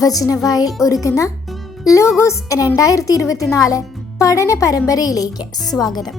വചനവായിൽ ഒരുക്കുന്ന ലോഗോസ് രണ്ടായിരത്തി ഇരുപത്തിനാല് പഠന പരമ്പരയിലേക്ക് സ്വാഗതം.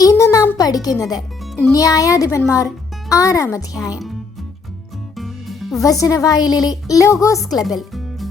ഇന്ന് നാം പഠിക്കുന്നത് ന്യായാധിപന്മാർ ആറാം അധ്യായം. വചനവായിലെ ലോഗോസ് ക്ലബിൽ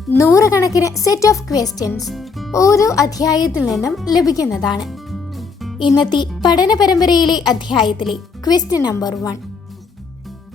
നൂറുകണക്കിന് സെറ്റ് ഓഫ് ക്വസ്റ്റ്യൻസ് ഓരോ അധ്യായത്തിൽ നിന്നും ലഭിക്കുന്നതാണ്. ഇന്നത്തെ പഠന പരമ്പരയിലെ അധ്യായത്തിലെ ക്വസ്റ്റ്യൻ നമ്പർ വൺ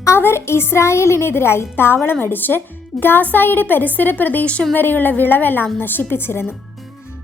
അവർ ഇസ്രായേലിനെതിരായി താവളമടിച്ച് ഗാസായുടെ പരിസര പ്രദേശം വരെയുള്ള വിളവെല്ലാം നശിപ്പിച്ചിരുന്നു.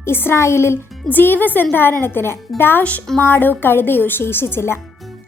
ഇസ്രായേലിൽ ജീവസന്ധാരണത്തിന് ഡാഷ് മാടോ കഴുതയോ ശേഷിച്ചില്ല.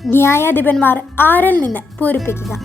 ന്യായാധിപന്മാർ ആറിൽ നിന്ന് പൂരിപ്പിക്കുക?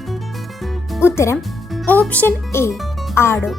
ഉത്തരം ഓപ്ഷൻ എ ആടോ.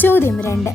ചോദ്യം രണ്ട്.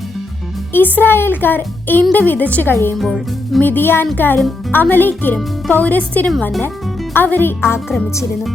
ഇസ്രായേൽക്കാർ എന്ത് വിതച്ചു കഴിയുമ്പോൾ മിതിയാൻകാരും അമലേക്കരും പൗരസ്ഥരും വന്ന് അവരെ ആക്രമിച്ചിരുന്നു?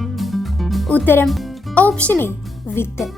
ഉത്തരം ഓപ്ഷൻ എ വിത്ത്.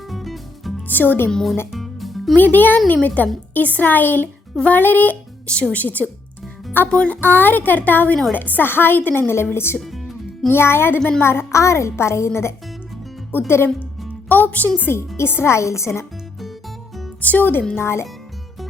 ചോദ്യം മൂന്ന്. മിതിയാൻ നിമിത്തം ഇസ്രായേൽ വളരെ ശോഷിച്ചു. അപ്പോൾ ആര് കർത്താവിനോട് സഹായത്തിന് നിലവിളിച്ചു? ന്യായാധിപന്മാർ ആറിൽ പറയുന്നത്. ഉത്തരം ഓപ്ഷൻ സി ഇസ്രായേൽ ജനം. ചോദ്യം നാല്.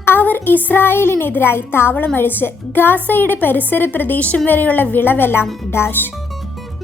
അവർ ഇസ്രായേലിനെതിരായി താവളമഴിച്ച് ഗാസയുടെ പരിസര പ്രദേശം വരെയുള്ള വിളവെല്ലാം ഡാഷ്.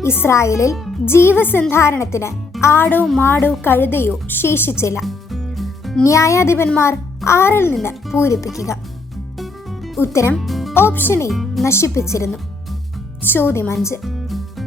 ഇസ്രായേലിൽ ജീവസന്ധാരണത്തിന് ആടോ മാടോ കഴുതയോ ശേഷിച്ചില്ല. ന്യായാധിപന്മാർ ആറിൽ നിന്ന് പൂരിപ്പിക്കുക. ഉത്തരം ഓപ്ഷൻ എ നശിപ്പിച്ചിരുന്നു. ചോദ്യം അഞ്ച്.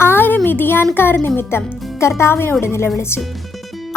ആര് മിതിയാൻകാർ നിമിത്തം കർത്താവിനോട് നിലവിളിച്ചു?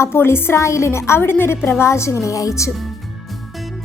അപ്പോൾ ഇസ്രായേലിന് അവിടുന്ന് ഒരു പ്രവാചകനെ അയച്ചു.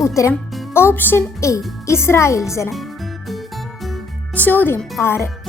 ഉത്തരം ഓപ്ഷൻ എ ഇസ്രായേൽ ജനം. ചോദ്യം ആറ്.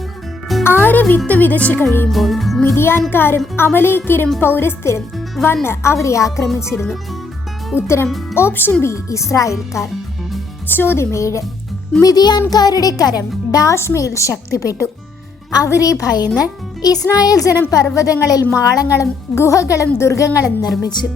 ആര് വിത്ത് വിതച്ചു കഴിയുമ്പോൾ മിതിയാൻകാരും അമലേക്കരും പൗരസ്ഥരും വന്ന് അവരെ ആക്രമിച്ചിരുന്നു. ഉത്തരം ഓപ്ഷൻ ബി ഇസ്രായേൽക്കാർ. ചോദ്യം ഏഴ്. മിതിയാൻകാരുടെ കരം ഡാഷ്മേൽ ശക്തിപ്പെട്ടു. അവരെ ഭയന്ന് ഇസ്രായേൽ ജനം പർവതങ്ങളിൽ മാളങ്ങളും ഗുഹകളും ദുർഗങ്ങളും നിർമ്മിച്ചു.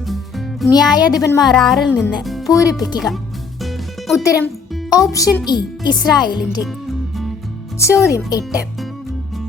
ന്യായാധിപന്മാർ ആറിൽ നിന്ന് പൂരിപ്പിക്കുക. ഉത്തരം ഓപ്ഷൻ ഇ ഇസ്രായേലിന്റെ ചോദ്യം എട്ട്.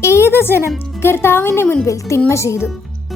ഏത് ജനം കർത്താവിന്റെ മുൻപിൽ തിന്മ ചെയ്തു?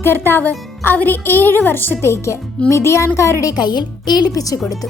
കർത്താവ് അവരെ ഏഴു വർഷത്തേക്ക് മിതിയാൻകാരുടെ കയ്യിൽ ഏൽപ്പിച്ചു കൊടുത്തു.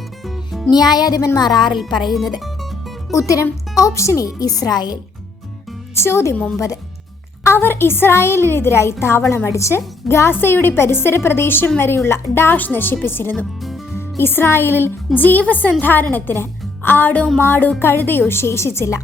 ന്യായാധിപന്മാർ ആറിൽ പറയുന്നത് ഉത്തരം ഓപ്ഷൻ എ ഇസ്രായേൽ. ചോദ്യം ഒമ്പത് അവർ ഇസ്രായേലിനെതിരായി താവളമടിച്ച് ഗാസയുടെ പരിസര പ്രദേശം വരെയുള്ള ഡാഷ് നശിപ്പിച്ചിരുന്നു. ഇസ്രായേലിൽ ജീവസന്ധാരണത്തിന് ആടോ മാടോ കഴുതയോ ശേഷിച്ചില്ല.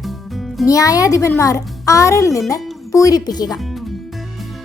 ന്യായാധിപന്മാർ ആറിൽ നിന്ന് പൂരിപ്പിക്കുക.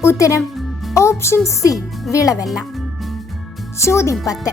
ഉത്തരം ഓപ്ഷൻ സി വിളവല്ല ചോദ്യം പത്ത്.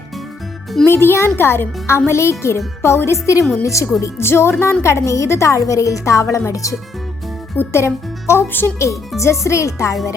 മിതിയാൻകാരും അമലേക്കരും പൗരസ്ഥരും ഒന്നിച്ചുകൂടി ജോർദാൻ കടന്ന് ഏത് താഴ്വരയിൽ താവളമടിച്ചു ഉത്തരം ഓപ്ഷൻ എ ജസ്രയിൽ താഴ്വര.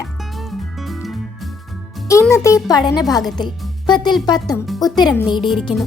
ഇന്നത്തെ പഠനഭാഗത്തിൽ പത്തിൽ പത്തും ഉത്തരം നേടിയിരിക്കുന്നു.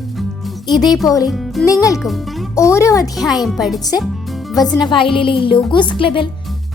ഇതേപോലെ നിങ്ങൾക്കും ഓരോ അധ്യായം പഠിച്ച് വചനവായിലെ ലോഗോസ് ക്ലബിൽ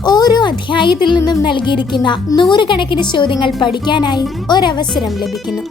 ഓരോ അധ്യായത്തിൽ നിന്നും നൽകിയിരിക്കുന്ന നൂറുകണക്കിന് ചോദ്യങ്ങൾ പഠിക്കാനായി ഒരവസരം ലഭിക്കുന്നു.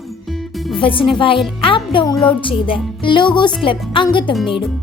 വചനവായൽ ആപ്പ് ഡൗൺലോഡ് ചെയ്ത് ലോഗോസ് ക്ലബ് അംഗത്വം നേടും.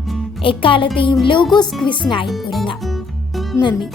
എക്കാലത്തെയും ലോഗോസ് ക്വിസിനായി ഒരുങ്ങാം. നന്ദി.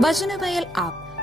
വചനവയൽ ആപ്പ്